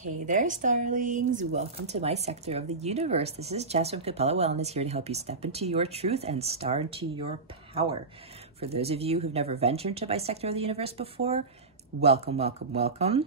Hey there, starlings. Welcome to my sector of the universe. This is Jess from Capella Wellness here to help you step into your truth and star into your power. For those of you who've never ventured into my sector of the universe before, welcome, welcome, welcome.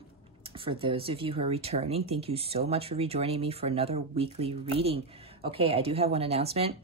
For those of you who are returning, thank you so much for rejoining me for another weekly reading. Okay, I do have one announcement.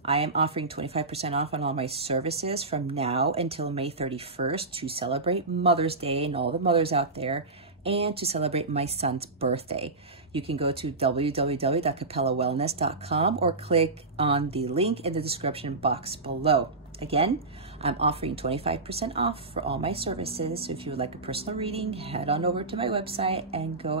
I am offering 25% off on all my services from now until May 31st to celebrate Mother's Day and all the mothers out there and to celebrate my son's birthday. You can go to www.capellawellness.com or click on the link in the description box below. Again, I'm offering 25% off for all my services. So if you would like a personal reading, head on over to my website and go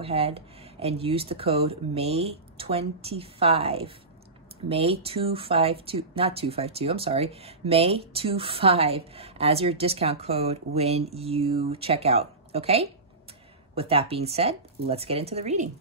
ahead and use the code MAY25 May 252, not 252, I'm sorry, May 25 as your discount code when you check out, okay? With that being said, let's get into the reading.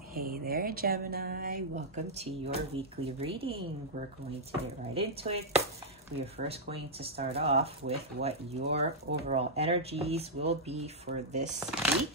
Hey there, Gemini. Welcome to your weekly reading. We're going to get right into it. We are first going to start off with what your overall energies will be for this week,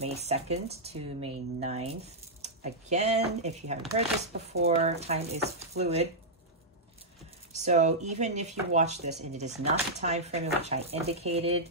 May 2nd to May 9th. Again, if you haven't heard this before, time is fluid. So even if you watch this and it is not the time frame in which I indicated,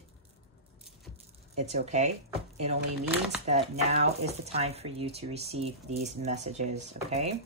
it's okay. It only means that now is the time for you to receive these messages, okay?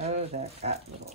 Oh, that got a little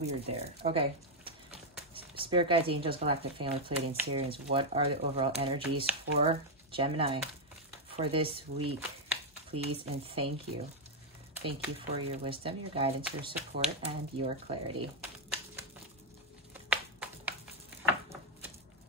weird there. Okay. Spirit guides, angels, galactic family, Pleiadian Sirians. What are the overall energies for Gemini for this week? please, and thank you. Thank you for your wisdom, your guidance, your support, and your clarity.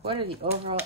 What are the overall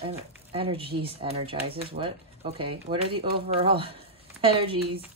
energies, energizes? What? Okay, what are the overall energies?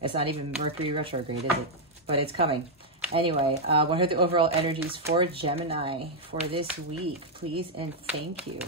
It's not even Mercury retrograde, is it? But it's coming. Anyway, uh, what are the overall energies for Gemini for this week? Please and thank you.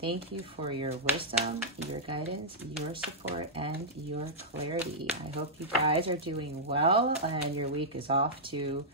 Thank you for your wisdom, your guidance, your support, and your clarity. I hope you guys are doing well and your week is off to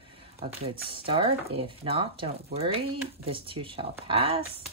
a good start. If not, don't worry. This too shall pass.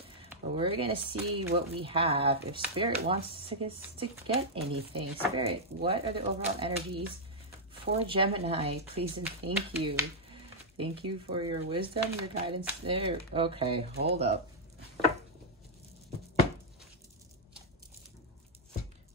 But we're going to see what we have. If Spirit wants to get, to get anything, Spirit, what are the overall energies for Gemini? Please and thank you. Thank you for your wisdom, your guidance there. Okay, hold up.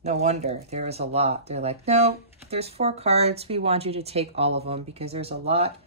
No wonder there is a lot. They're like, no, there's four cards. We want you to take all of them because there's a lot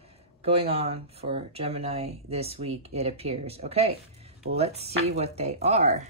going on for Gemini this week, it appears. Okay, let's see what they are.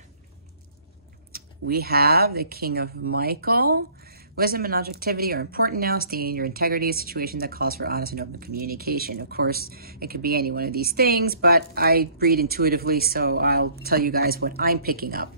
We have the King of Michael. Wisdom and objectivity are important now. Staying in your integrity, a situation that calls for honest and open communication. Of course, it could be any one of these things, but I read intuitively, so I'll tell you guys what I'm picking up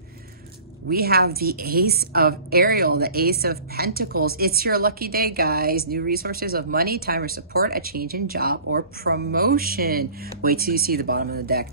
we have the Ace of Ariel, the Ace of Pentacles. It's your lucky day, guys. New resources of money, time, or support, a change in job or promotion. Wait till you see the bottom of the deck.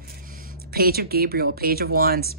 Page of Gabriel, Page of Wands.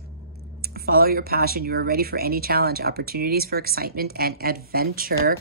Follow your passion. You are ready for any challenge, opportunities for excitement and adventure.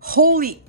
Holy,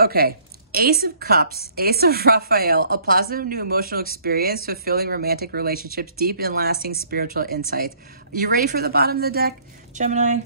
okay. Ace of Cups, Ace of Raphael, a positive new emotional experience, fulfilling romantic relationships, deep and lasting spiritual insights. You ready for the bottom of the deck, Gemini?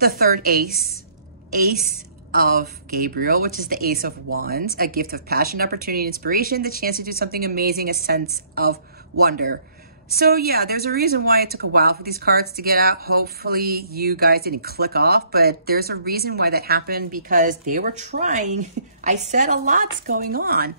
The third ace, Ace of Gabriel, which is the Ace of Wands, a gift of passion, opportunity, inspiration, the chance to do something amazing, a sense of wonder. So yeah, there's a reason why it took a while for these cards to get out. Hopefully you guys didn't click off, but there's a reason why that happened because they were trying. I said a lot's going on.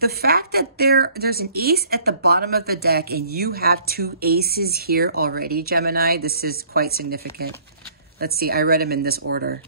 The fact that there there's an ace at the bottom of the deck and you have two aces here already, Gemini, this is quite significant. Let's see, I read them in this order.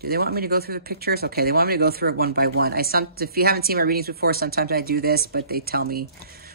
Do they want me to go through the pictures? Okay, they want me to go through it one by one. I some If you haven't seen my readings before, sometimes I do this, but they tell me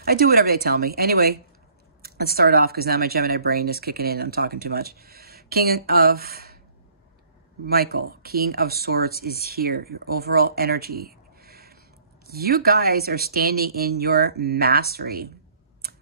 I do whatever they tell me. Anyway, let's start off because now my Gemini brain is kicking in. I'm talking too much. King of Michael, King of Swords is here. Your overall energy. You guys are standing in your mastery.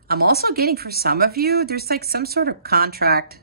I'm also getting for some of you, there's like some sort of contract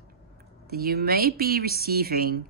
that you may be receiving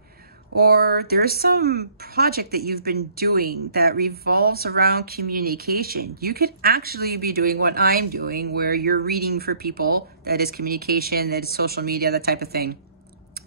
or there's some project that you've been doing that revolves around communication. You could actually be doing what I'm doing, where you're reading for people, that is communication, that is social media, that type of thing.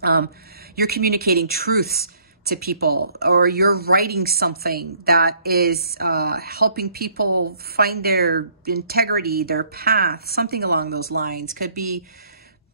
Um, you're communicating truths to people or you're writing something that is uh, helping people find their integrity, their path, something along those lines. Could be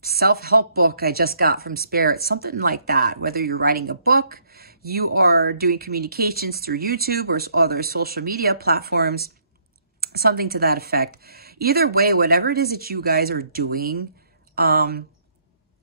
self-help book I just got from Spirit, something like that. Whether you're writing a book, you are doing communications through YouTube or other social media platforms, something to that effect. Either way, whatever it is that you guys are doing, um,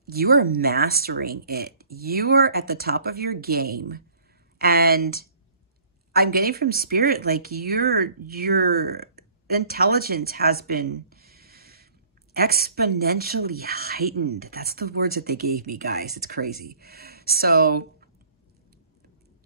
you are mastering it. You are at the top of your game. And I'm getting from spirit, like your, your intelligence has been exponentially heightened. That's the words that they gave me, guys. It's crazy. So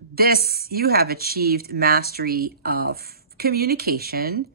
this, you have achieved mastery of communication,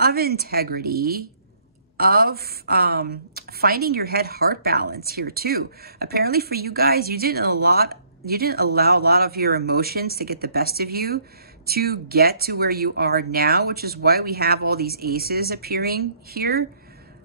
of integrity, of um, finding your head heart balance here too. Apparently for you guys, you didn't a lot, you didn't allow a lot of your emotions to get the best of you to get to where you are now, which is why we have all these aces appearing here.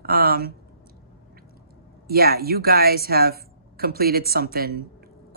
Um, yeah, you guys have completed something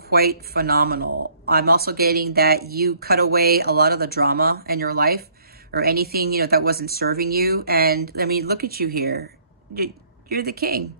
quite phenomenal. I'm also getting that you cut away a lot of the drama in your life or anything, you know, that wasn't serving you. And I mean, look at you here. You're the king.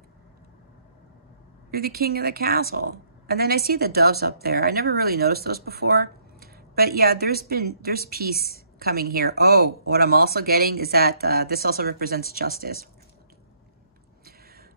You're the king of the castle. And then I see the doves up there. I never really noticed those before. But yeah, there's been, there's peace coming here. Oh, what I'm also getting is that uh, this also represents justice.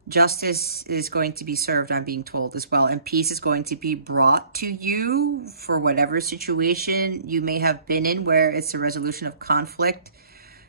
Justice is going to be served, I'm being told as well. And peace is going to be brought to you for whatever situation you may have been in where it's a resolution of conflict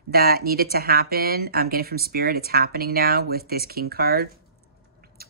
that needed to happen. I'm getting from spirit. It's happening now with this king card.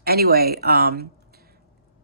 Anyway, um,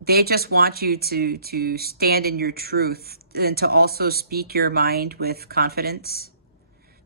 they just want you to, to stand in your truth and to also speak your mind with confidence,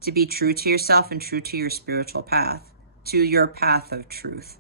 to be true to yourself and true to your spiritual path, to your path of truth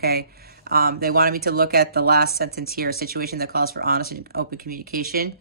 okay? Um, they wanted me to look at the last sentence here, a situation that calls for honest and open communication.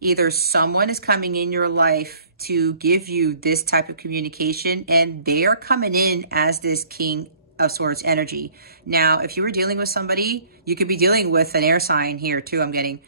Either someone is coming in your life to give you this type of communication and they're coming in as this king of swords energy. Now, if you were dealing with somebody, you could be dealing with an air sign here too, I'm getting.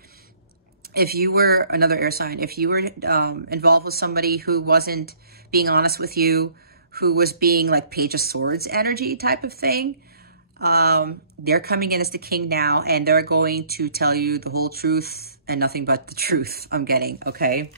If you were another air sign, if you were um, involved with somebody who wasn't being honest with you, who was being like page of swords energy type of thing, um, they're coming in as the king now, and they're going to tell you the whole truth and nothing but the truth I'm getting, okay?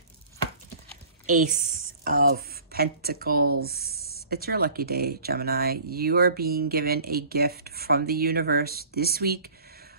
Ace of Pentacles. It's your lucky day, Gemini. You are being given a gift from the universe this week.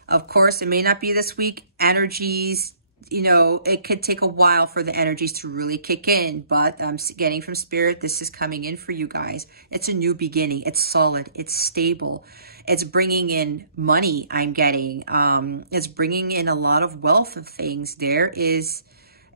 Of course, it may not be this week. Energies, you know, it could take a while for the energies to really kick in, but I'm getting from spirit, this is coming in for you guys. It's a new beginning. It's solid. It's stable. It's bringing in money I'm getting. Um, it's bringing in a lot of wealth of things. There is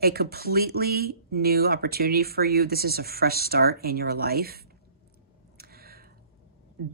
a completely new opportunity for you. This is a fresh start in your life.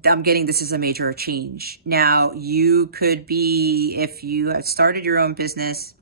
I'm getting this is a major change. Now, you could be, if you have started your own business,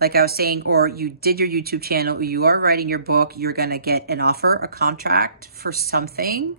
like I was saying, or you did your YouTube channel, you are writing your book, you're going to get an offer, a contract for something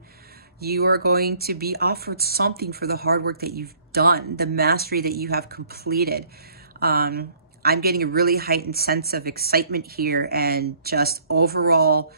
you are going to be offered something for the hard work that you've done, the mastery that you have completed. Um, I'm getting a really heightened sense of excitement here and just overall,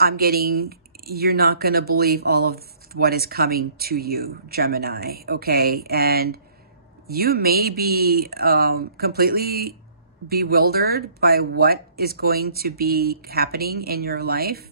I'm getting, you're not going to believe all of what is coming to you, Gemini, okay? And you may be um, completely bewildered by what is going to be happening in your life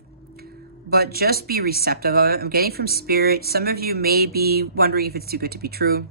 but just be receptive of it. I'm getting from spirit. Some of you may be wondering if it's too good to be true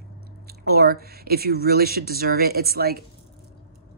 or if you really should deserve it. It's like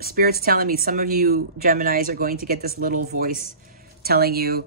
spirit's telling me some of you Geminis are going to get this little voice telling you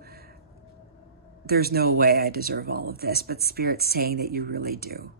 there's no way I deserve all of this, but spirit's saying that you really do.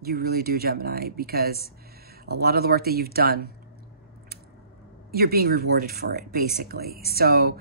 You really do, Gemini, because a lot of the work that you've done, you're being rewarded for it, basically. So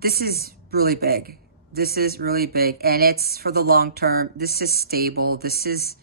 this is really big. This is really big and it's for the long term. This is stable. This is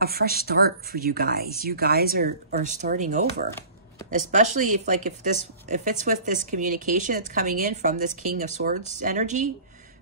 a fresh start for you guys. You guys are, are starting over. Especially if like if this if it's with this communication that's coming in from this King of Swords energy,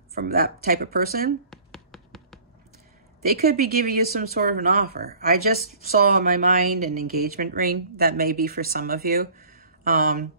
from that type of person. they could be giving you some sort of an offer. I just saw in my mind an engagement ring that may be for some of you. Um,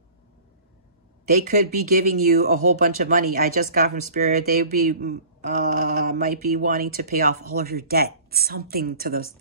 they could be giving you a whole bunch of money. I just got from Spirit. They be uh, might be wanting to pay off all of your debt. Something to those.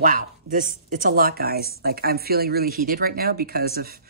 Wow, this it's a lot, guys. Like I'm feeling really heated right now because of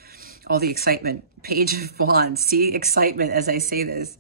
all the excitement. Page of Wands. See excitement as I say this.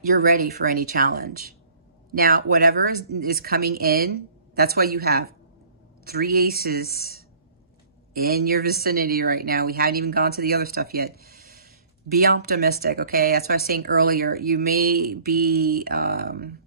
You're ready for any challenge now, whatever is, is coming in, that's why you have three aces in your vicinity right now. We haven't even gone to the other stuff yet. Be optimistic, okay? That's what I was saying earlier. You may be um,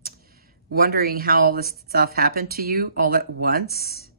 wondering how all this stuff happened to you all at once,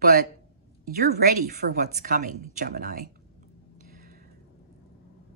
but you're ready for what's coming, Gemini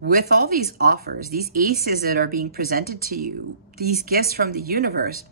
with all these offers, these aces that are being presented to you, these gifts from the universe,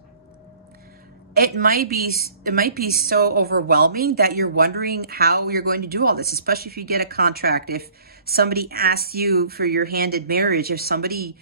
it might be it might be so overwhelming that you're wondering how you're going to do all this, especially if you get a contract, if somebody asks you for your hand in marriage, if somebody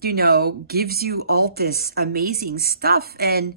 you know gives you all this amazing stuff and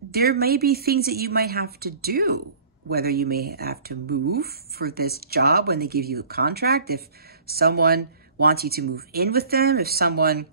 there may be things that you might have to do. Whether you may have to move for this job when they give you a contract if someone wants you to move in with them, if someone,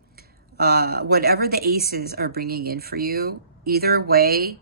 uh, whatever the aces are bringing in for you, either way,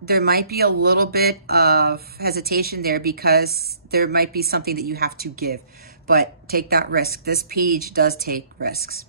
there might be a little bit of hesitation there because there might be something that you have to give. But take that risk. This page does take risks.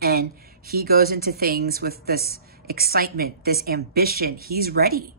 And he goes into things with this excitement, this ambition. He's ready.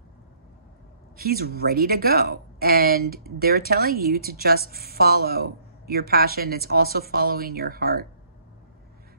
He's ready to go. And they're telling you to just follow your passion, it's also following your heart.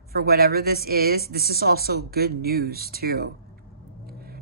For whatever this is, this is also good news too.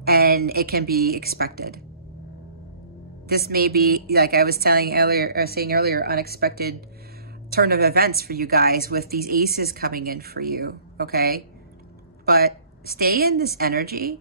And it can be expected. This may be, like I was telling earlier, or saying earlier, unexpected turn of events for you guys with these aces coming in for you, okay? But stay in this energy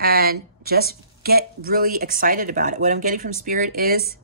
and just get really excited about it. What I'm getting from spirit is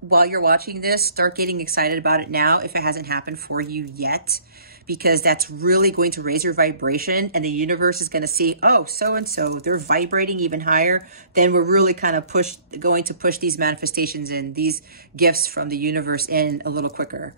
while you're watching this, start getting excited about it now if it hasn't happened for you yet, because that's really going to raise your vibration and the universe is going to see, oh, so-and-so, they're vibrating even higher. Then we're really kind of push, going to push these manifestations and these gifts from the universe in a little quicker.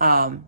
Um,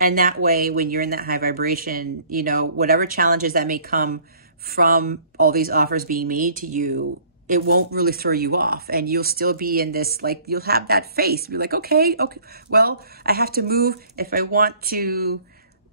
and that way, when you're in that high vibration, you know, whatever challenges that may come from all these offers being made to you, it won't really throw you off and you'll still be in this like you'll have that face be like okay okay well i have to move if i want to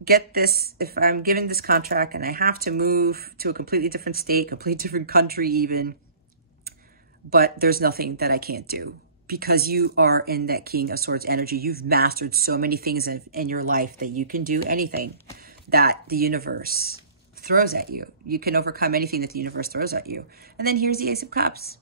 get this if i'm given this contract and i have to move to a completely different state completely different country even but there's nothing that i can't do because you are in that king of swords energy you've mastered so many things in, in your life that you can do anything that the universe throws at you. You can overcome anything that the universe throws at you. And then here's the Ace of Cups.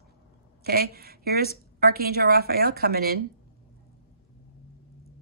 Okay, here's Archangel Raphael coming in.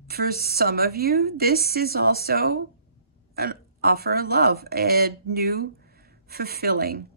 For some of you, this is also an offer of love, a new, fulfilling,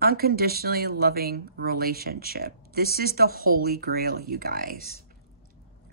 unconditionally loving relationship. This is the holy grail, you guys.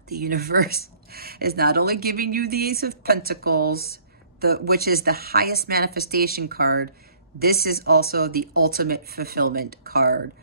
The universe is not only giving you the Ace of Pentacles, the which is the highest manifestation card, this is also the ultimate fulfillment card.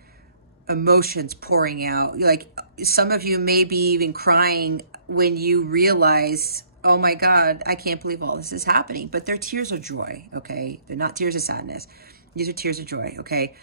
Emotions pouring out. Like some of you may be even crying when you realize, oh my God, I can't believe all this is happening. But they're tears of joy, okay? They're not tears of sadness. These are tears of joy, okay?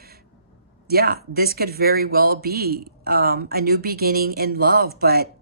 Yeah, this could very well be um, a new beginning in love, but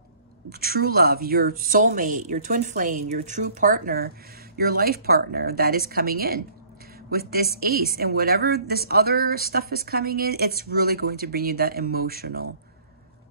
true love, your soulmate, your twin flame, your true partner, your life partner that is coming in with this ace and whatever this other stuff is coming in it's really going to bring you that emotional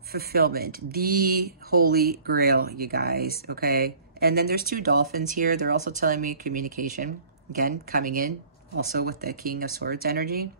fulfillment the holy grail you guys okay and then there's two dolphins here they're also telling me communication again coming in also with the king of swords energy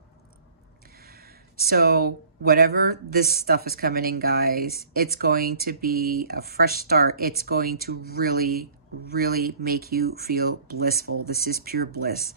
so whatever this stuff is coming in guys it's going to be a fresh start it's going to really really make you feel blissful. This is pure bliss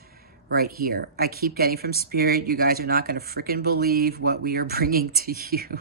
right here. I keep getting from spirit, you guys are not going to freaking believe what we are bringing to you.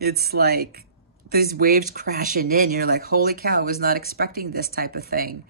it's like these waves crashing in. You're like, holy cow, I was not expecting this type of thing.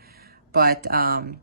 But um,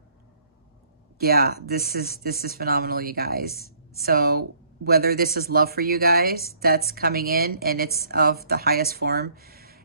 yeah, this is this is phenomenal, you guys. So whether this is love for you guys that's coming in and it's of the highest form,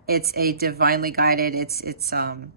it's a divinely guided, it's it's um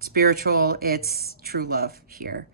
spiritual, it's true love here.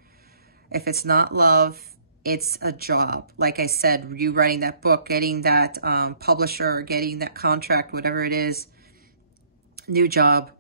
If it's not love, it's a job. Like I said, you writing that book, getting that um, publisher, getting that contract, whatever it is, new job,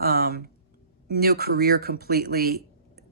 um, new career completely.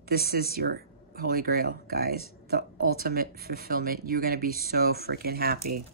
This is your holy grail, guys. The ultimate fulfillment. You're going to be so freaking happy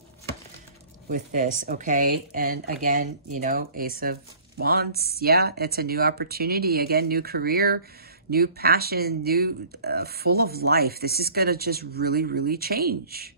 with this, okay? And again, you know, Ace of Wands, yeah, it's a new opportunity. Again, new career, new passion, new, uh, full of life. This is going to just really, really change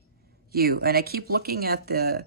you. And I keep looking at the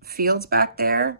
fields back there.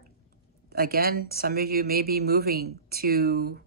Again, some of you may be moving to,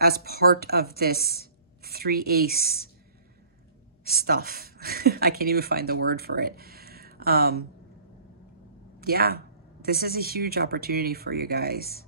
as part of this three ace stuff. I can't even find the word for it. Um, yeah, this is a huge opportunity for you guys.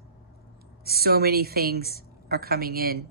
So many things are coming in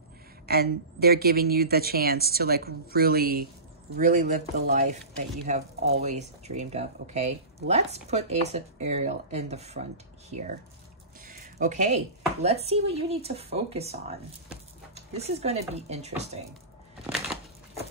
and they're giving you the chance to like really, really live the life that you have always dreamed of, okay? Let's put Ace of Ariel in the front here. Okay, let's see what you need to focus on. This is going to be interesting.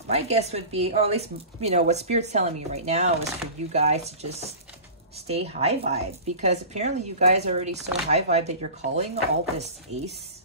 My guess would be, or at least, you know, what Spirit's telling me right now is for you guys to just stay high vibe because apparently you guys are already so high vibe that you're calling all this ace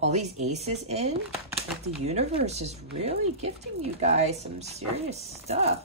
all these aces in, like the universe is really gifting you guys some serious stuff.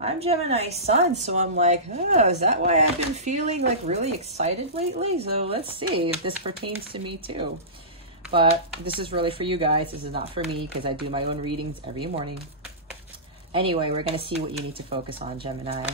I'm Gemini Sun, so I'm like, oh, is that why I've been feeling like really excited lately? So let's see if this pertains to me too. But this is really for you guys. This is not for me because I do my own readings every morning. Anyway, we're going to see what you need to focus on, Gemini.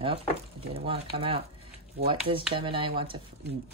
Nope, I didn't want to come out. What does Gemini want to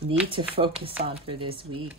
need to focus on for this week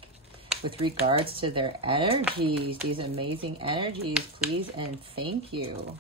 with regards to their energies, these amazing energies, please and thank you.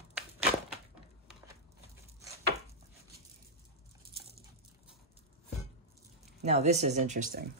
Now, this is interesting.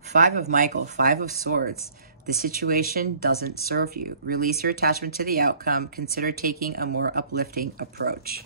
Five of Michael, Five of Swords. The situation doesn't serve you. Release your attachment to the outcome. Consider taking a more uplifting approach.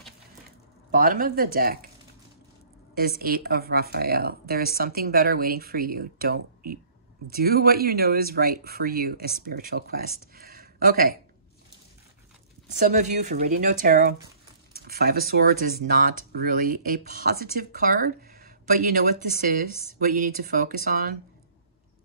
Bottom of the deck, is eight of Raphael. There is something better waiting for you. Don't do what you know is right for you, a spiritual quest. Okay. Some of you, if you already know tarot, Five of Swords is not really a positive card, but you know what this is, what you need to focus on.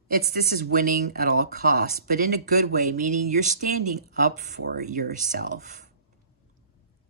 It's this is winning at all costs, but in a good way, meaning you're standing up for yourself.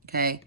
Okay?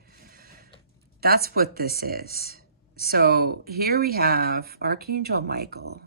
That's what this is. So here we have Archangel Michael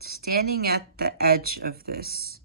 standing at the edge of this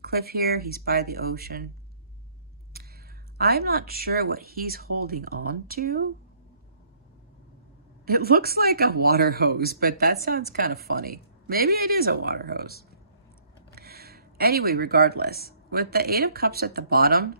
cliff here. He's by the ocean. I'm not sure what he's holding on to. It looks like a water hose, but that sounds kind of funny. Maybe it is a water hose. Anyway, regardless, with the Eight of Cups at the bottom,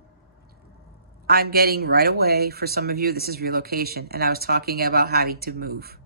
I'm getting right away, for some of you, this is relocation. And I was talking about having to move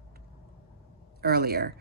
earlier.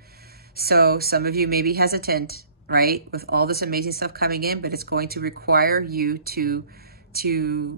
So some of you may be hesitant, right? With all this amazing stuff coming in, but it's going to require you to, to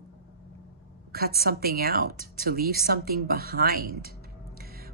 cut something out, to leave something behind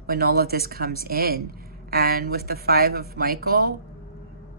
when all of this comes in. And with the five of Michael,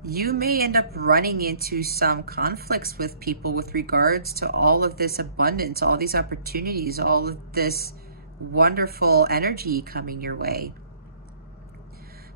you may end up running into some conflicts with people with regards to all of this abundance, all these opportunities, all of this wonderful energy coming your way.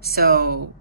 So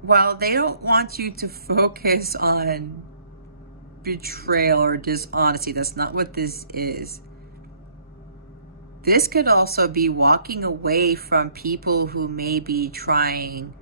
while they don't want you to focus on betrayal or dishonesty, that's not what this is. This could also be walking away from people who may be trying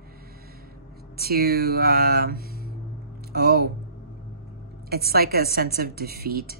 to, um, oh, it's like a sense of defeat.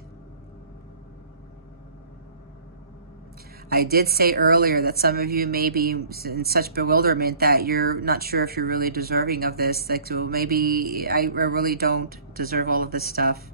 I did say earlier that some of you may be in such bewilderment that you're not sure if you're really deserving of this. Like, so maybe I really don't deserve all of this stuff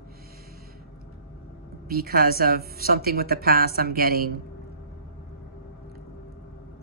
because of something with the past I'm getting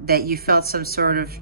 that you felt some sort of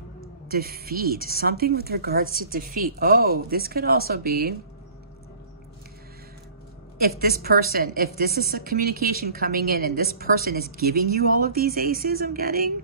defeat, something with regards to defeat. Oh, this could also be if this person, if this is a communication coming in and this person is giving you all of these aces I'm getting,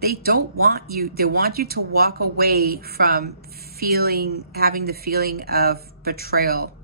they don't want you, they want you to walk away from feeling, having the feeling of betrayal,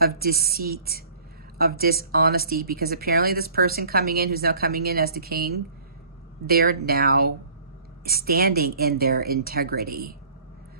of deceit, of dishonesty, because apparently this person coming in, who's now coming in as the king, they're now standing in their integrity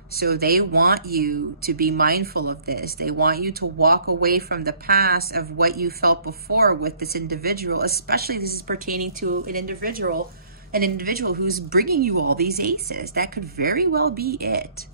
so they want you to be mindful of this. They want you to walk away from the past of what you felt before with this individual, especially this is pertaining to an individual, an individual who's bringing you all these aces. That could very well be it.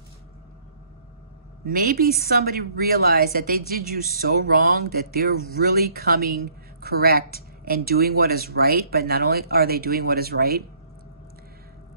Maybe somebody realized that they did you so wrong that they're really coming correct and doing what is right, but not only are they doing what is right,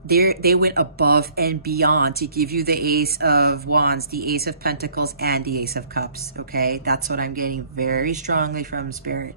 they they went above and beyond to give you the ace of wands the ace of pentacles and the ace of cups okay? That's what i'm getting very strongly from spirit.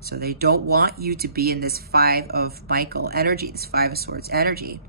So they don't want you to be in this five of michael energy this five of swords energy.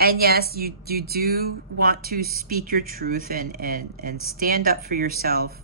And yes you you do want to speak your truth and and and stand up for yourself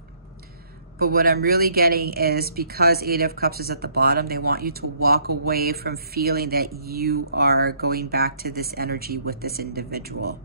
but what I'm really getting is because Eight of Cups is at the bottom, they want you to walk away from feeling that you are going back to this energy with this individual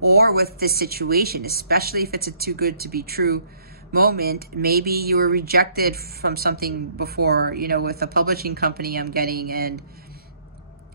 or with this situation, especially if it's a too good to be true moment. Maybe you were rejected from something before, you know, with a publishing company I'm getting, and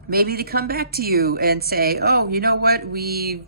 maybe they come back to you and say, oh, you know what, we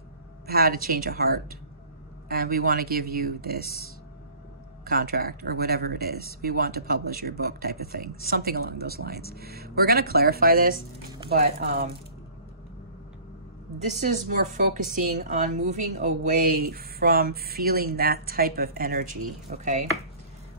had a change of heart and we want to give you this contract or whatever it is. We want to publish your book type of thing. Something along those lines. We're going to clarify this, but um, this is more focusing on moving away from feeling that type of energy, okay?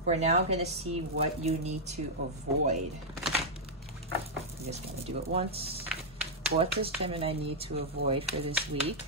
We're now going to see what you need to avoid. I'm just going to do it once. What does Gemini need to avoid for this week?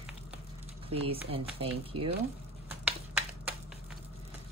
Please and thank you.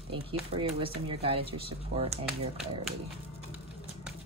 Thank you for your wisdom, your guidance, your support, and your clarity.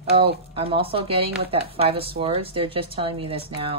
Oh, I'm also getting with that Five of Swords. They're just telling me this now.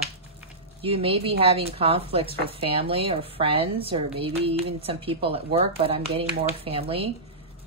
You may be having conflicts with family or friends or maybe even some people at work, but I'm getting more family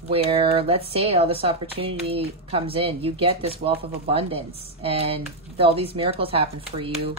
where, let's say, all this opportunity comes in. You get this wealth of abundance and all these miracles happen for you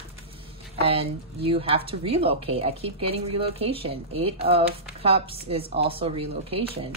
and you have to relocate. I keep getting relocation. Eight of Cups is also relocation.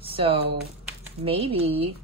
So maybe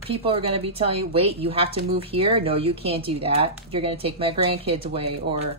people are going to be telling you, wait, you have to move here. No, you can't do that. You're going to take my grandkids away or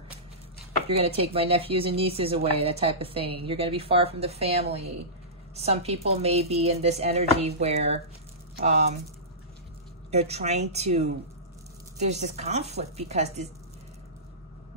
you're going to take my nephews and nieces away, that type of thing. You're going to be far from the family. Some people may be in this energy where um, they're trying to, there's this conflict because this,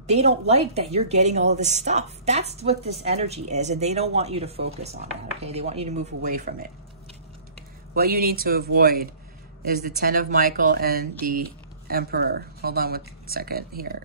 they don't like that you're getting all this stuff. That's what this energy is, and they don't want you to focus on that, okay? They want you to move away from it. What you need to avoid is the Ten of Michael and the Emperor. Hold on one second here.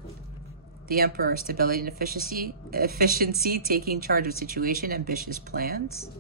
The Emperor, stability and efficiency, efficiency, taking charge of situation, ambitious plans.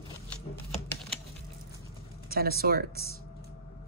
Ten of Swords.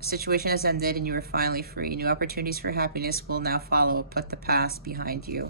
Situation has ended and you are finally free. New opportunities for happiness will now follow. Put the past behind you.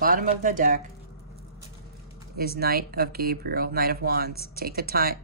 Bottom of the deck is Knight of Gabriel, Knight of Wands. Take the time.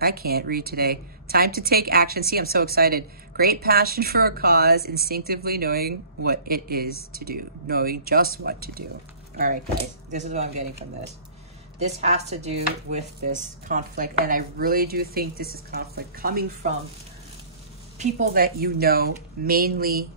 I can't read today. Time to take action. See, I'm so excited. Great passion for a cause, instinctively knowing what it is to do, knowing just what to do. All right, guys, this is what I'm getting from this. This has to do with this conflict, and I really do think this is conflict coming from people that you know, mainly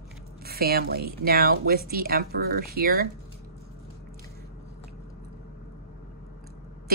family. Now, with the Emperor here,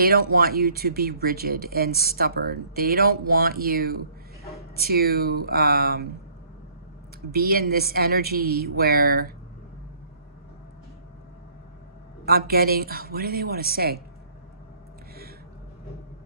they don't want you to be rigid and stubborn. They don't want you to um, be in this energy where I'm getting, what do they want to say?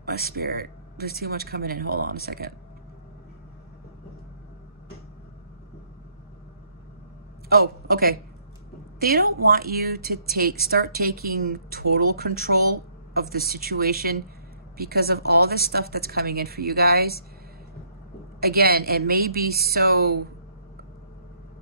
My spirit, there's too much coming in. Hold on a second. Oh, okay. They don't want you to take, start taking total control of the situation because of all this stuff that's coming in for you guys. Again, it may be so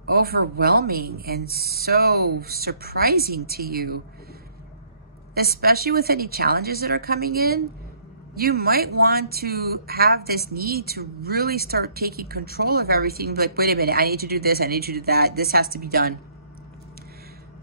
overwhelming and so surprising to you, especially with any challenges that are coming in. you might want to have this need to really start taking control of everything. Like, wait a minute, I need to do this, I need to do that, this has to be done.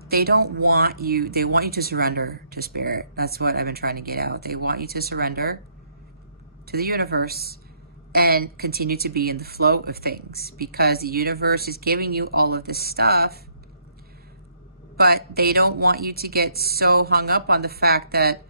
They don't want you, they want you to surrender to spirit. That's what I've been trying to get out. They want you to surrender to the universe and continue to be in the flow of things because the universe is giving you all of this stuff but they don't want you to get so hung up on the fact that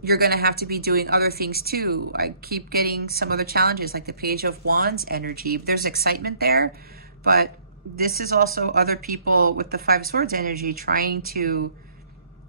you're going to have to be doing other things too. I keep getting some other challenges like the Page of Wands energy. There's excitement there, but this is also other people with the Five Swords energy trying to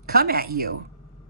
come at you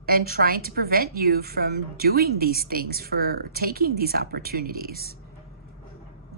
and trying to prevent you from doing these things, for taking these opportunities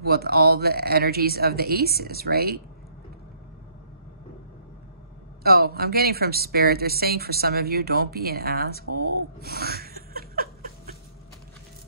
with all the energies of the aces, right? Oh, I'm getting from spirit. They're saying for some of you, don't be an asshole.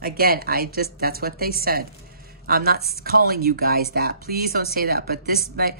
Again, I just, that's what they said. I'm not calling you guys that. Please don't say that. But this, my,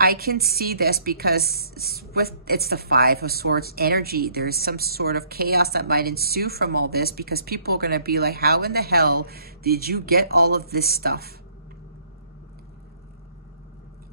I can see this because with it's the Five of Swords energy. There's some sort of chaos that might ensue from all this because people are going to be like, how in the hell did you get all of this stuff?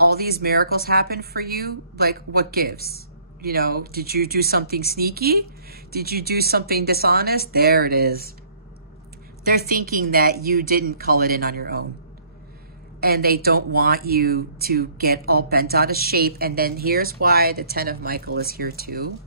all these miracles happen for you, like what gives? You know, did you do something sneaky? Did you do something dishonest? There it is. They're thinking that you didn't call it in on your own. And they don't want you to get all bent out of shape. And then here's why the Ten of Michael is here too.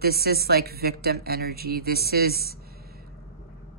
This is like victim energy. This is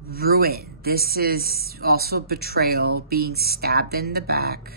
ruin. This is also betrayal, being stabbed in the back.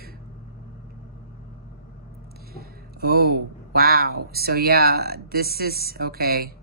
Oh, wow. So yeah, this is, okay.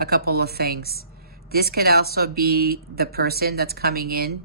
A couple of things. This could also be the person that's coming in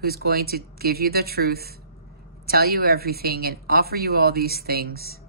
who's going to give you the truth, tell you everything, and offer you all these things.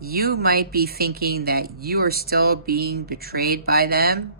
You might be thinking that you are still being betrayed by them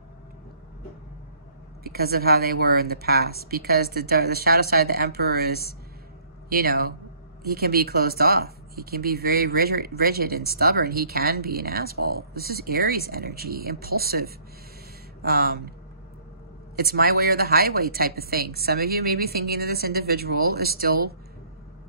because of how they were in the past. Because the the shadow side of the emperor is, you know, he can be closed off. He can be very rigid, rigid and stubborn. He can be an asshole. This is Aries energy, impulsive. Um, it's my way or the highway type of thing. Some of you may be thinking that this individual is still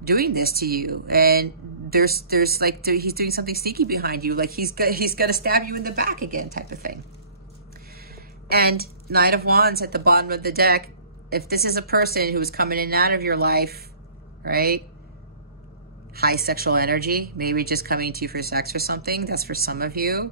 doing this to you, and there's there's like he's doing something sneaky behind you, like he's got he's gonna stab you in the back again, type of thing. And Knight of Wands at the bottom of the deck. If this is a person who is coming in and out of your life, right? High sexual energy, maybe just coming to you for sex or something. That's for some of you.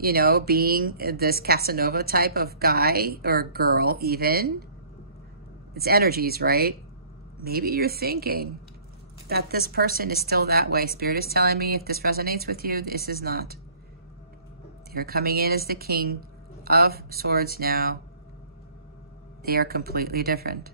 You know, being this Casanova type of guy or girl, even. It's energies, right? Maybe you're thinking that this person is still that way. Spirit is telling me if this resonates with you, this is not. You're coming in as the king of swords now, they are completely different.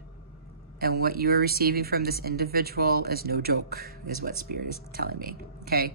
And what you are receiving from this individual is no joke, is what spirit is telling me. Okay.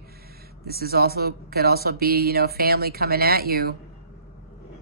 This is also could also be, you know, family coming at you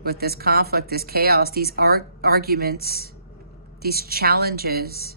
with this conflict, this chaos, these ar arguments, these challenges.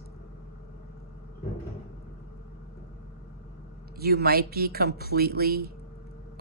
You might be completely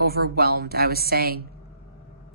overwhelmed. I was saying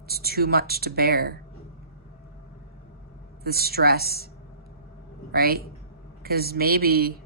it's too much to bear. The stress, right? Because maybe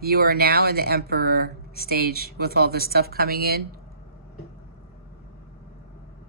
you are now in the emperor stage with all this stuff coming in.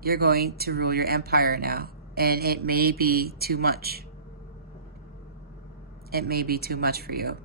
You're going to rule your empire now. And it may be too much. It may be too much for you.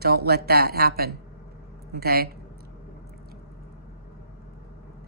Don't let that happen. Okay?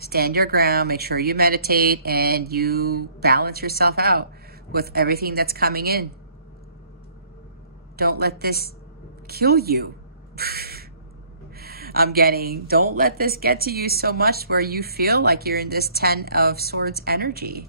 stand your ground, make sure you meditate and you balance yourself out with everything that's coming in. Don't let this kill you. I'm getting, don't let this get to you so much where you feel like you're in this 10 of swords energy.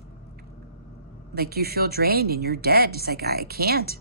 Like you feel drained and you're dead. It's like, I can't.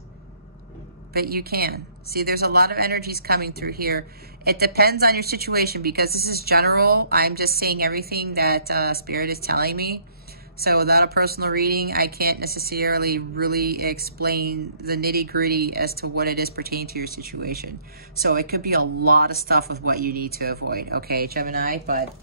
But you can. See, there's a lot of energies coming through here. It depends on your situation because this is general. I'm just saying everything that uh, Spirit is telling me. So without a personal reading, I can't necessarily really explain the nitty gritty as to what it is pertaining to your situation. So it could be a lot of stuff with what you need to avoid. Okay, Gemini, but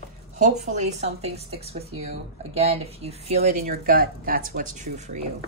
Hopefully something sticks with you. Again, if you feel it in your gut, that's what's true for you.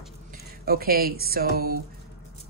Okay, so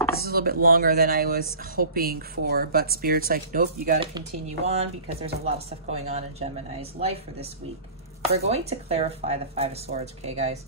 this is a little bit longer than I was hoping for, but Spirit's like, nope, you got to continue on because there's a lot of stuff going on in Gemini's life for this week. We're going to clarify the Five of Swords, okay, guys?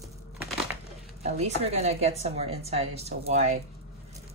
At least we're going to get some more insight as to why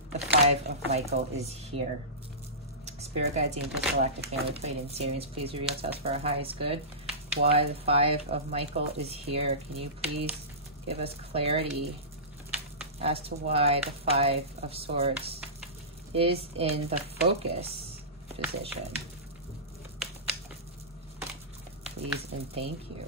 the Five of Michael is here. Spirit Guides, Angels, Galactic Family, Pleiadian Sirians, please reveal to us for our highest good why the Five of Michael is here. Can you please give us clarity as to why the Five of Swords is in the focus position? Please and thank you.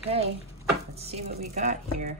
Okay, let's see what we got here.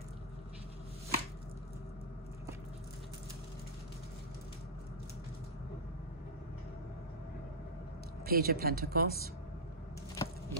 Page of Pentacles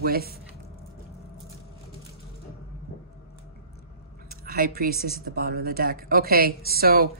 with High Priestess at the bottom of the deck. Okay, so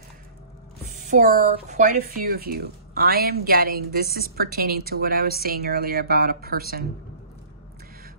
for quite a few of you, I am getting, this is pertaining to what I was saying earlier about a person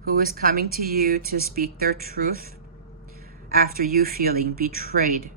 who is coming to you to speak their truth after you feeling betrayed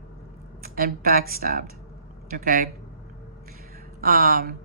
and backstabbed. Okay? Um,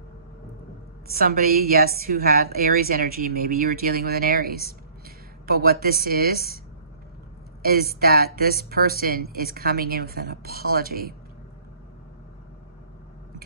somebody, yes, who had Aries energy. Maybe you were dealing with an Aries. But what this is, is that this person is coming in with an apology.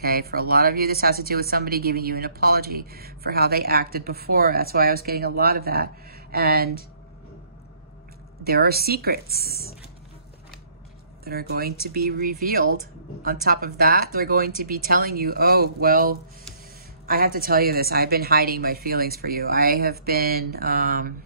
Okay, for a lot of you, this has to do with somebody giving you an apology for how they acted before. That's why I was getting a lot of that. And there are secrets that are going to be revealed. On top of that, they're going to be telling you, oh, well, I have to tell you this. I've been hiding my feelings for you. I have been um,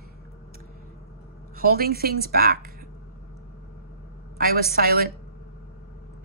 holding things back. I was silent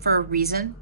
for a reason.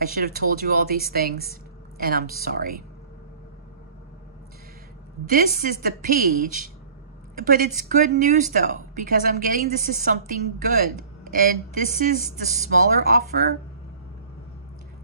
I should have told you all these things, and I'm sorry. This is the page, but it's good news though, because I'm getting this is something good. And this is the smaller offer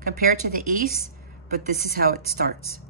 compared to the ace but this is how it starts.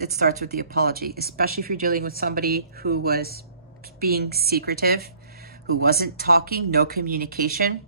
It starts with the apology, especially if you're dealing with somebody who was being secretive, who wasn't talking, no communication,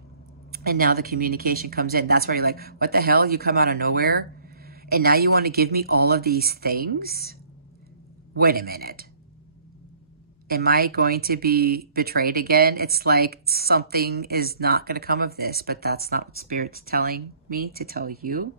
and now the communication comes in. That's where you're like, what the hell? You come out of nowhere, and now you want to give me all of these things? Wait a minute. Am I going to be betrayed again? It's like something is not going to come of this, but that's not what Spirit's telling me to tell you.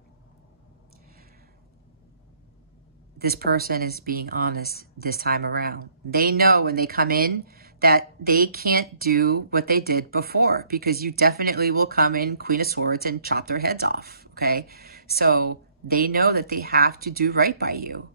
this person is being honest this time around. They know when they come in that they can't do what they did before because you definitely will come in Queen of Swords and chop their heads off, okay? So they know that they have to do right by you.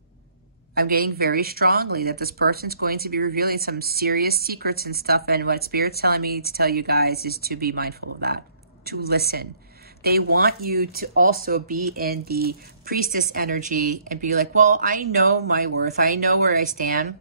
I'm getting very strongly that this person's going to be revealing some serious secrets and stuff. And what Spirit's telling me to tell you guys is to be mindful of that, to listen, they want you to also be in the priestess energy and be like, well, I know my worth. I know where I stand,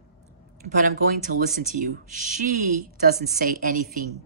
but I'm going to listen to you. She doesn't say anything,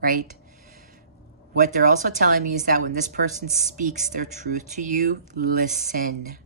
right? What they're also telling me is that when this person speaks their truth to you, listen.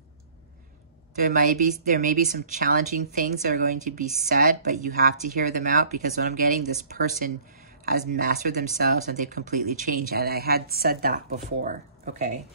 There might be there may be some challenging things that are going to be said, but you have to hear them out because what I'm getting, this person has mastered themselves and they've completely changed. And I had said that before. Okay.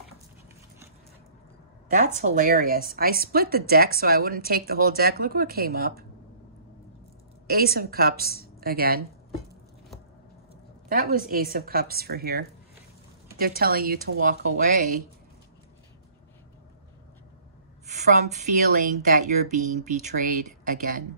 That's hilarious. I split the deck so I wouldn't take the whole deck. Look what came up. Ace of Cups again. That was Ace of Cups for here. They're telling you to walk away from feeling that you're being betrayed again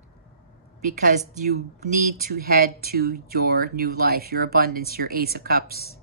because you need to head to your new life, your abundance, your Ace of Cups,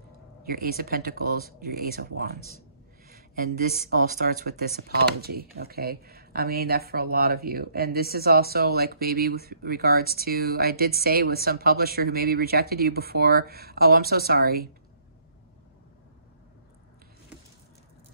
your Ace of Pentacles, your Ace of Wands. And this all starts with this apology, okay? I'm getting that for a lot of you. And this is also like maybe with regards to, I did say with some publisher who maybe rejected you before, oh, I'm so sorry.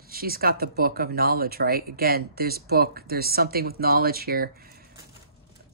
She's got the book of knowledge, right? Again, there's book, there's something with knowledge here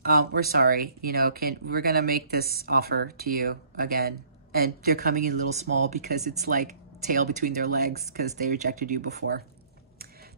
um, we're sorry, you know, can we're gonna make this offer to you again. And they're coming in a little small because it's like tail between their legs because they rejected you before.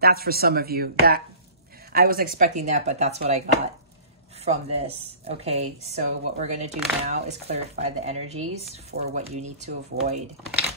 That's for some of you. That I was expecting that, but that's what I got from this. Okay, so what we're going to do now is clarify the energies for what you need to avoid.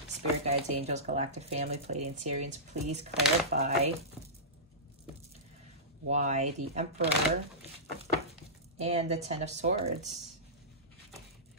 Spirit guides, angels, galactic family, Pleiadian Sirians, please clarify why the Emperor and the Ten of Swords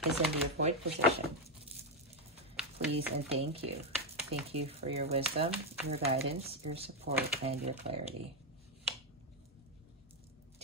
is in the avoid position. Please and thank you. Thank you for your wisdom, your guidance, your support, and your clarity.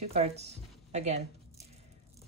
Two cards. Again.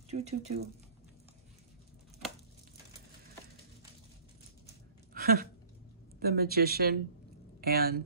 Two, two, two. the Magician and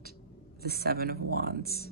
the Seven of Wands.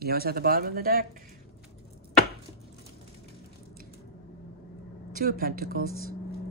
You know what's at the bottom of the deck? Two of Pentacles.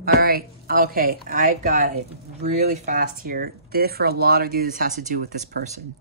All right. Okay. I've got it really fast here. This, for a lot of you, this has to do with this person.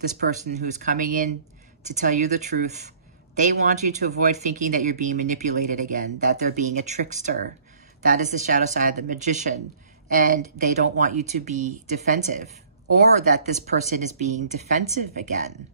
This person who's coming in to tell you the truth. They want you to avoid thinking that you're being manipulated again, that they're being a trickster. That is the shadow side, the magician. And they don't want you to be defensive or that this person is being defensive again.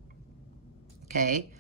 Okay?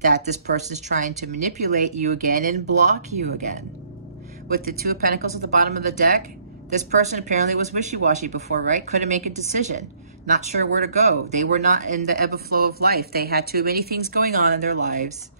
That this person is trying to manipulate you again and block you again. With the Two of Pentacles at the bottom of the deck, this person apparently was wishy-washy before, right? Couldn't make a decision not sure where to go. They were not in the ebb and flow of life. They had too many things going on in their lives.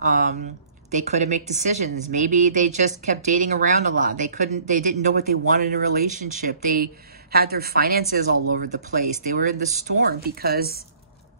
Um, they couldn't make decisions. Maybe they just kept dating around a lot. They couldn't, they didn't know what they wanted in a relationship. They had their finances all over the place. They were in the storm because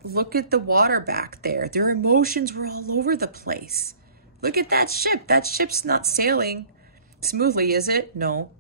look at the water back there. Their emotions were all over the place. Look at that ship. That ship's not sailing smoothly, is it? No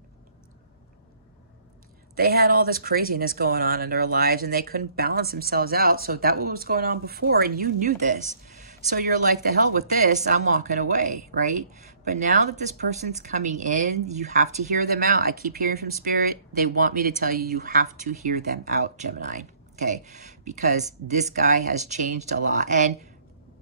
they had all this craziness going on in their lives and they couldn't balance themselves out. So that was going on before and you knew this. So you're like, the hell with this, I'm walking away, right? But now that this person's coming in, you have to hear them out. I keep hearing from spirit. They want me to tell you, you have to hear them out, Gemini. Okay. Because this guy has changed a lot. And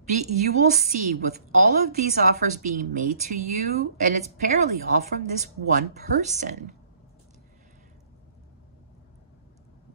be, you will see with all of these offers being made to you, and it's apparently all from this one person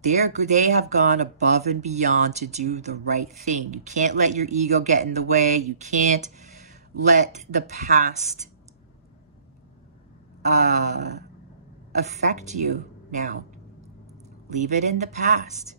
they're they have gone above and beyond to do the right thing. You can't let your ego get in the way. You can't let the past uh, affect you now. Leave it in the past.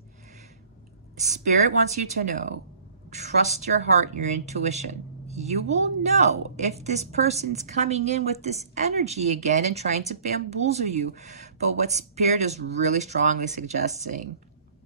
Spirit wants you to know, trust your heart, your intuition. You will know if this person's coming in with this energy again and trying to bamboozle you. But what Spirit is really strongly suggesting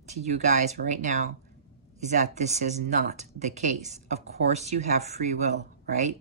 to you guys right now is that this is not the case. Of course, you have free will, right?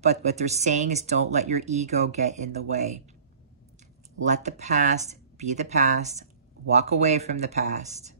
But what they're saying is don't let your ego get in the way. Let the past be the past. Walk away from the past.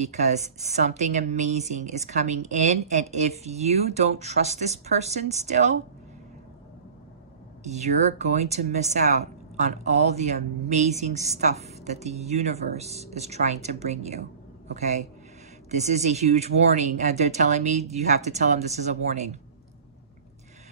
Because something amazing is coming in. And if you don't trust this person still, you're going to miss out on all the amazing stuff that the universe is trying to bring you. Okay. This is a huge warning. And they're telling me you have to tell them this is a warning.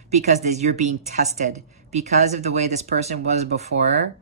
Because you're being tested. Because of the way this person was before.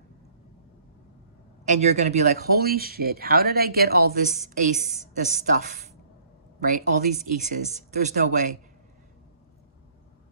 And you're going to be like, holy shit, how did I get all this ace this stuff? Right? All these aces. There's no way.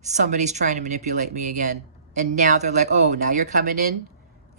Somebody's trying to manipulate me again. And now they're like, oh, now you're coming in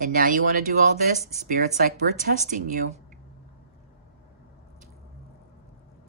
and now you want to do all this? Spirit's like, we're testing you.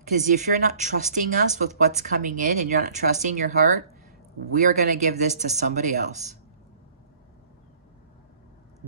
Because if you're not trusting us with what's coming in and you're not trusting your heart, we're going to give this to somebody else.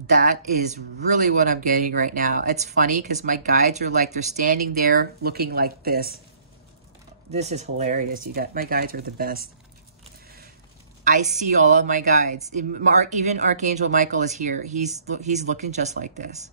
That is really what I'm getting right now. It's funny because my guides are like, they're standing there looking like this. This is hilarious. You got My guides are the best. I see all of my guides. Even Archangel Michael is here. He's he's looking just like this.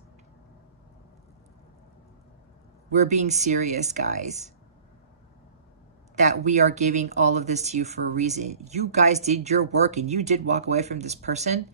We're being serious, guys. That we are giving all of this to you for a reason. You guys did your work and you did walk away from this person.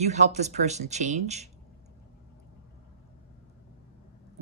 You help this person change.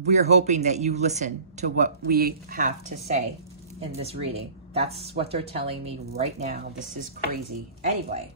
We're hoping that you listen to what we have to say in this reading. That's what they're telling me right now. This is crazy. Anyway,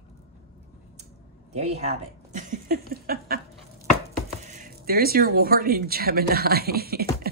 there you have it. There's your warning, Gemini.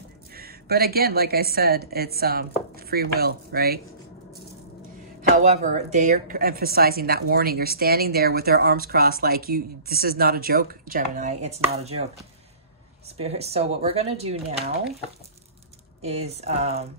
but again, like I said, it's um, free will, right? However, they are emphasizing that warning. They're standing there with their arms crossed like you this is not a joke, Gemini. It's not a joke. Spirit. So what we're going to do now is um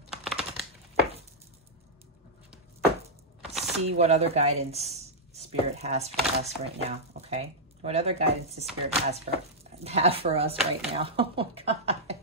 see what other guidance spirit has for us right now, okay? What other guidance the spirit has for have for us right now. Oh my god.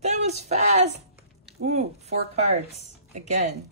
That was fast. Ooh, four cards again.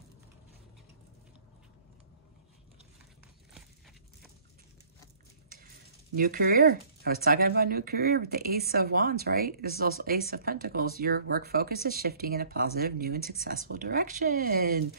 New career. I was talking about new career with the Ace of Wands, right? This is also Ace of Pentacles. Your work focus is shifting in a positive, new, and successful direction.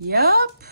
Yup.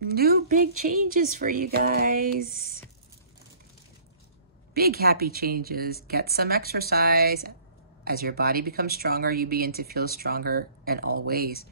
New big changes for you guys. Big happy changes. Get some exercise. As your body becomes stronger, you begin to feel stronger in all ways.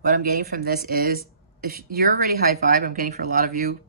What I'm getting from this is, if you're already high vibe, I'm getting for a lot of you,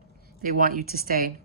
they want you to stay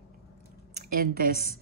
in this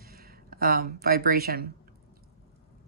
um, vibration.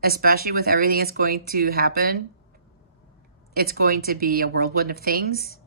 Especially with everything that's going to happen. It's going to be a whirlwind of things.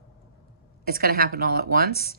It's going to happen all at once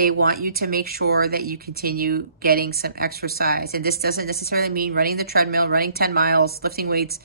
they want you to make sure that you continue getting some exercise. And this doesn't necessarily mean running the treadmill, running 10 miles, lifting weights.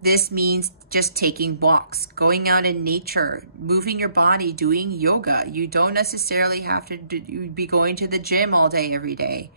This means just taking walks, going out in nature, moving your body, doing yoga. You don't necessarily have to do, be going to the gym all day, every day.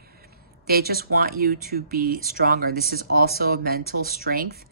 They just want you to be stronger. This is also mental strength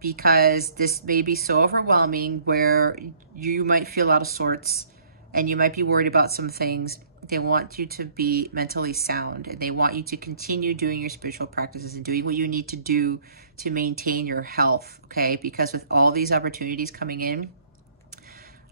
because this may be so overwhelming where you might feel out of sorts and you might be worried about some things they want you to be mentally sound and they want you to continue doing your spiritual practices and doing what you need to do to maintain your health, okay? Because with all these opportunities coming in,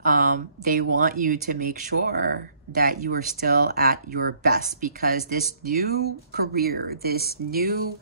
um, they want you to make sure that you are still at your best because this new career, this new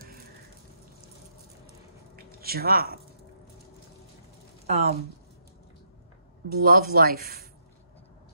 job, um, love life,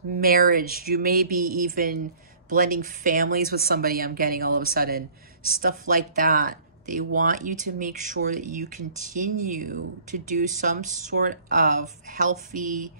marriage, you may be even blending families with somebody I'm getting all of a sudden, stuff like that. They want you to make sure that you continue to do some sort of healthy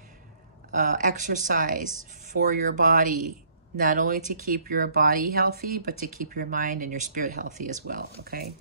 uh, exercise for your body, not only to keep your body healthy, but to keep your mind and your spirit healthy as well, okay?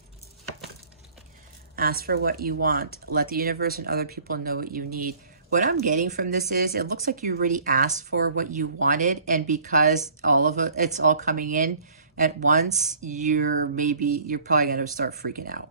Ask for what you want. Let the universe and other people know what you need what I'm getting from this is it looks like you already asked for what you wanted and because all of it, it's all coming in at once, you're maybe, you're probably going to start freaking out.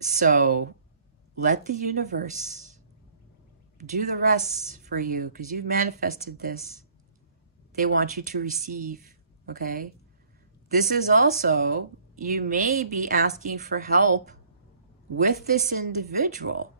So let the universe do the rest for you because you've manifested this. They want you to receive, okay? This is also, you may be asking for help with this individual.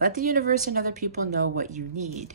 Let the universe and other people know what you need.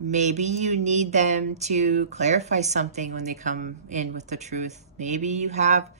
Maybe you need them to clarify something when they come in with the truth. Maybe you have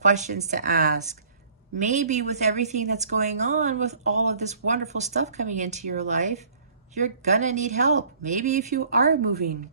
questions to ask. Maybe with everything that's going on, with all of this wonderful stuff coming into your life, you're gonna need help. Maybe if you are moving,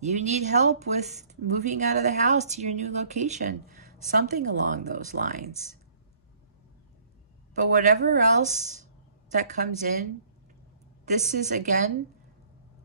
you need help with moving out of the house to your new location something along those lines. But whatever else that comes in, this is again,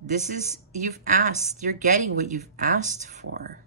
this is, you've asked, you're getting what you've asked for.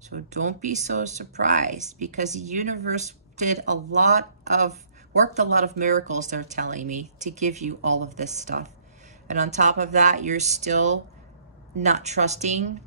So don't be so surprised because the universe did a lot of, worked a lot of miracles, they're telling me, to give you all of this stuff. And on top of that, you're still not trusting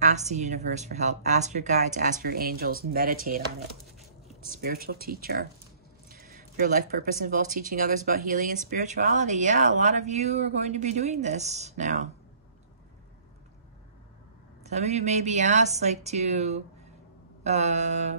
Ask the universe for help. Ask your guides, ask your angels, meditate on it. Spiritual teacher. Your life purpose involves teaching others about healing and spirituality. Yeah, a lot of you are going to be doing this now. Some of you may be asked like to uh,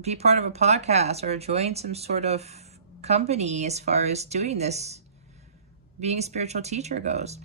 be part of a podcast or join some sort of company as far as doing this, being a spiritual teacher goes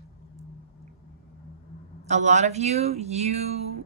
a lot of you, you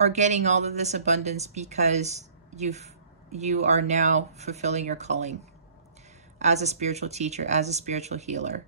are getting all of this abundance because you've you are now fulfilling your calling as a spiritual teacher, as a spiritual healer,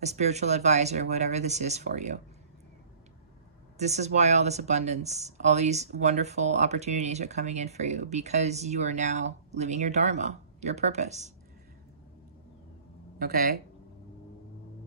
a spiritual advisor, whatever this is for you. This is why all this abundance, all these wonderful opportunities are coming in for you because you are now living your dharma, your purpose. Okay?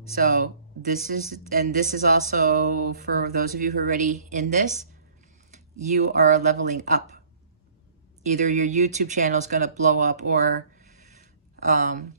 So, this is, and this is also for those of you who are already in this, you are leveling up. Either your YouTube channel is going to blow up or um,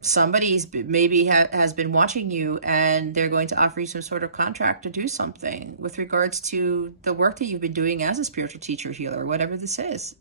somebody's maybe ha has been watching you and they're going to offer you some sort of contract to do something with regards to the work that you've been doing as a spiritual teacher healer whatever this is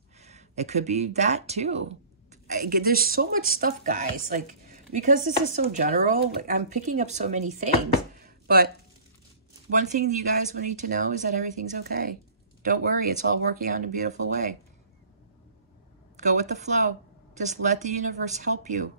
it could be that too I, there's so much stuff guys like because this is so general like i'm picking up so many things but one thing that you guys will need to know is that everything's okay don't worry it's all working out in a beautiful way go with the flow just let the universe help you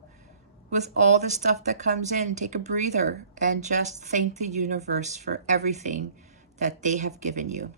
with all the stuff that comes in. Take a breather and just thank the universe for everything that they have given you.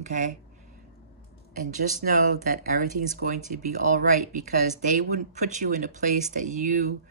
Okay? And just know that everything is going to be all right because they wouldn't put you in a place that you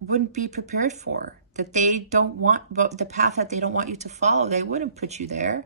wouldn't be prepared for. That they don't want, the path that they don't want you to follow, they wouldn't put you there.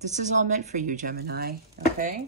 This is all meant for you, Gemini. Okay?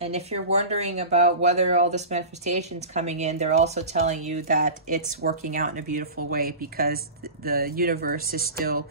And if you're wondering about whether all this manifestation is coming in, they're also telling you that it's working out in a beautiful way because the universe is still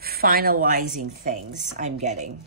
finalizing things I'm getting.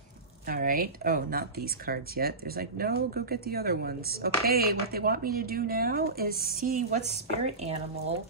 All right. Oh, not these cards yet. There's like, no, go get the other ones. Okay, what they want me to do now is see what spirit animal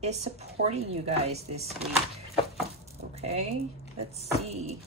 is supporting you guys this week. Okay, let's see.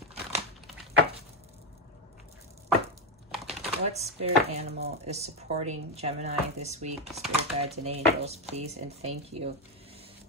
What spirit animal is supporting Gemini this week? Spirit guides and angels, please, and thank you.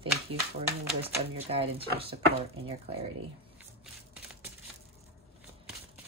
Thank you for your wisdom, your guidance, your support, and your clarity.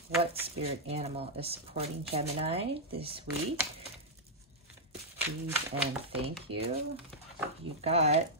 What spirit animal is supporting Gemini this week? Please and thank you. You got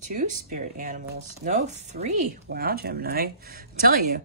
two spirit animals. No, three. Wow, Gemini. I'm telling you.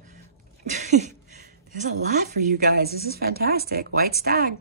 There's a lot for you guys. This is fantastic. White Stag.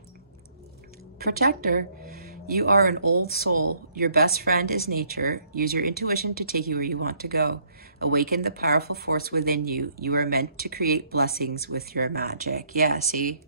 Protector. You are an old soul. Your best friend is nature. Use your intuition to take you where you want to go. Awaken the powerful force within you. You are meant to create blessings with your magic. Yeah, see?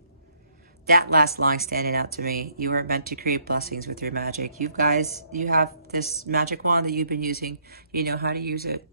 That last line standing out to me. You are meant to create blessings with your magic. You guys, you have this magic wand that you've been using. You know how to use it.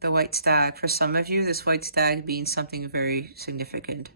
the white stag. For some of you, this white stag means something very significant.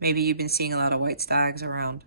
Maybe you've been seeing a lot of white stags around.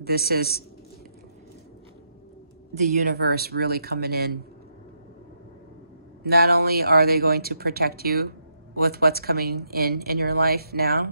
This is the universe really coming in. Not only are they going to protect you with what's coming in in your life now,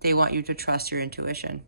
they want you to trust your intuition.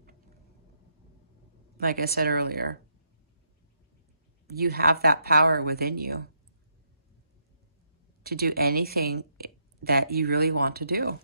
Like I said earlier, you have that power within you to do anything that you really want to do.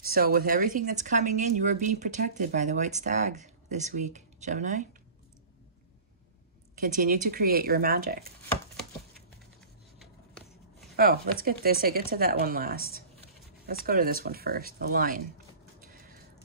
So with everything that's coming in, you are being protected by the white stag this week, Gemini. Continue to create your magic. Oh, let's get this. I get to that one last. Let's go to this one first. The lion.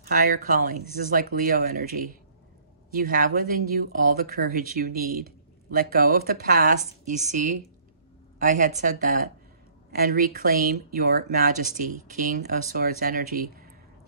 Higher calling. This is like Leo energy. You have within you all the courage you need let go of the past. You see, I had said that. And reclaim your majesty, King of Swords energy.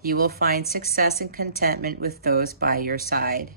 You will find success and contentment with those by your side.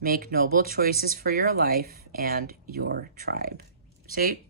Make noble choices for your life and your tribe. See?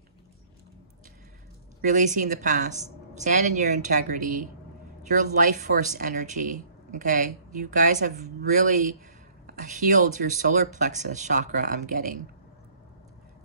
Releasing the past. Stand in your integrity, your life force energy. Okay? You guys have really healed your solar plexus chakra, I'm getting.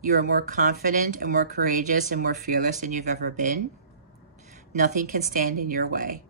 You are more confident and more courageous and more fearless than you've ever been. Nothing can stand in your way.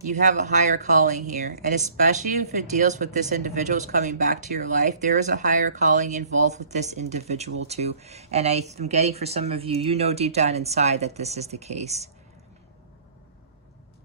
You have a higher calling here, and especially if it deals with this individual's coming back to your life, there is a higher calling involved with this individual too. And I, I'm getting for some of you, you know deep down inside that this is the case.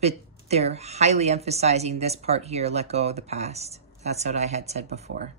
But they're highly emphasizing this part here, let go of the past. That's what I had said before.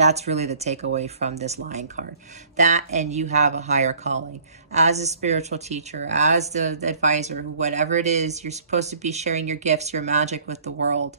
That's really the takeaway from this lion card. That and you have a higher calling. As a spiritual teacher, as the, advisor, whatever it is, you're supposed to be sharing your gifts, your magic with the world.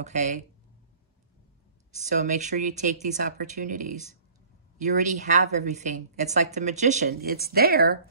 Okay? So make sure you take these opportunities. You already have everything. It's like the magician. It's there,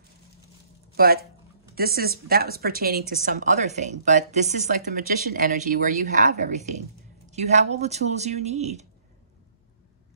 but this is that was pertaining to some other thing. But this is like the magician energy where you have everything. You have all the tools you need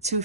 to,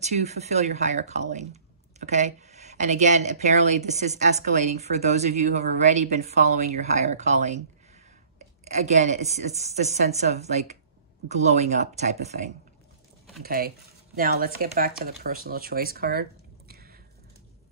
to fulfill your higher calling. Okay. And again, apparently this is escalating for those of you who have already been following your higher calling. Again, it's, it's the sense of like glowing up type of thing. Okay. Now let's get back to the personal choice card.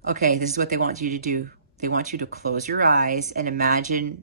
Okay. This is what they want you to do. They want you to close your eyes and imagine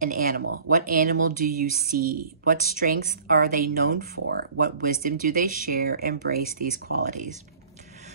an animal? What animal do you see? What strengths are they known for? What wisdom do they share? Embrace these qualities.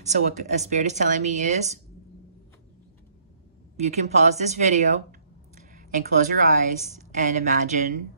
So what a spirit is telling me is you can pause this video and close your eyes and imagine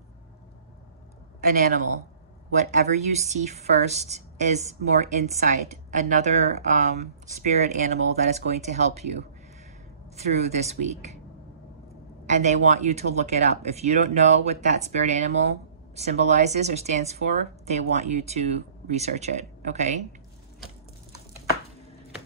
an animal. Whatever you see first is more insight, another um, spirit animal that is going to help you through this week and they want you to look it up. If you don't know what that spirit animal symbolizes or stands for, they want you to research it, okay?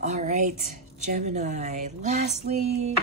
All right, Gemini. Lastly,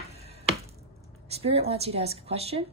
Spirit wants you to ask a question,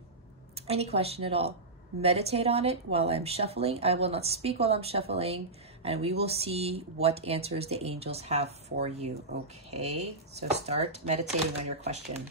any question at all. Meditate on it while I'm shuffling. I will not speak while I'm shuffling, and we will see what answers the angels have for you, okay? So start meditating on your question.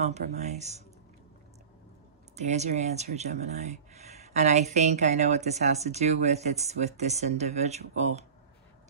Compromise. There's your answer, Gemini. And I think I know what this has to do with. It's with this individual.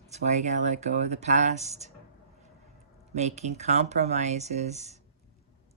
That's why you gotta let go of the past. Making compromises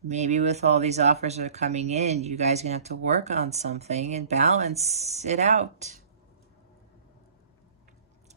maybe with all these offers that are coming in, you guys to have to work on something and balance it out.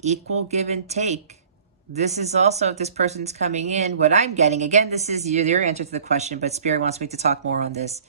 Equal give and take. This is also, if this person's coming in, what I'm getting, again, this is your answer to the question, but Spirit wants me to talk more on this.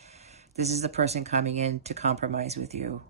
This is the person coming in to compromise with you.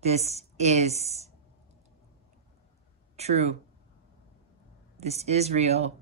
This is true. This is real.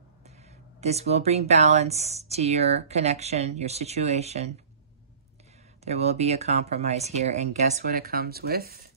This will bring balance to your connection, your situation. There will be a compromise here. And guess what it comes with?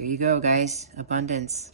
Here you go, guys. Abundance.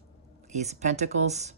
Ace of Pentacles.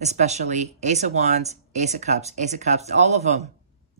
Especially Ace of Wands, Ace of Cups, Ace of Cups. All of them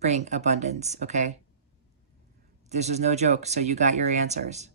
bring abundance, okay? This is no joke, so you got your answers.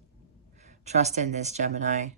Trust in this, Gemini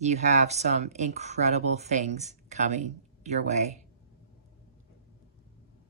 you have some incredible things coming your way.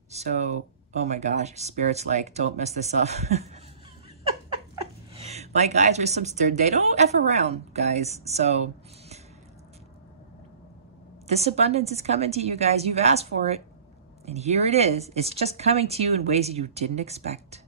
So, oh my gosh, Spirit's like, don't mess this up. my guys are some, they don't F around, guys. So, this abundance is coming to you guys. You've asked for it. And here it is. It's just coming to you in ways that you didn't expect.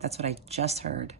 That's what I just heard.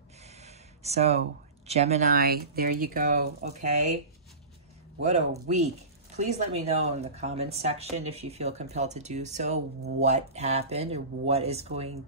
So, Gemini, there you go, okay? What a week. Please let me know in the comments section if you feel compelled to do so, what happened or what is going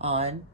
on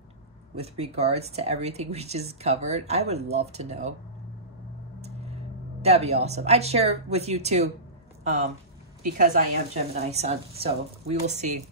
with regards to everything we just covered. I would love to know. That'd be awesome. I'd share with you too, um, because I am Gemini Sun. So we will see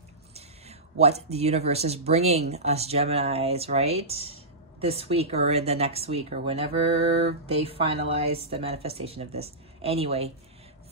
what the universe is bringing us Geminis, right? This week or in the next week or whenever they finalize the manifestation of this. Anyway,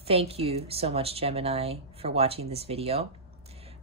thank you so much, Gemini, for watching this video,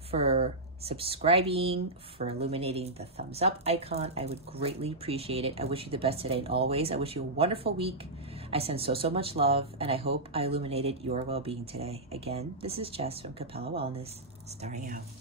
for subscribing, for illuminating the thumbs up icon. I would greatly appreciate it. I wish you the best today and always. I wish you a wonderful week. I send so, so much love, and I hope I illuminated your well-being today. Again, this is Jess from Capella Wellness, starting out.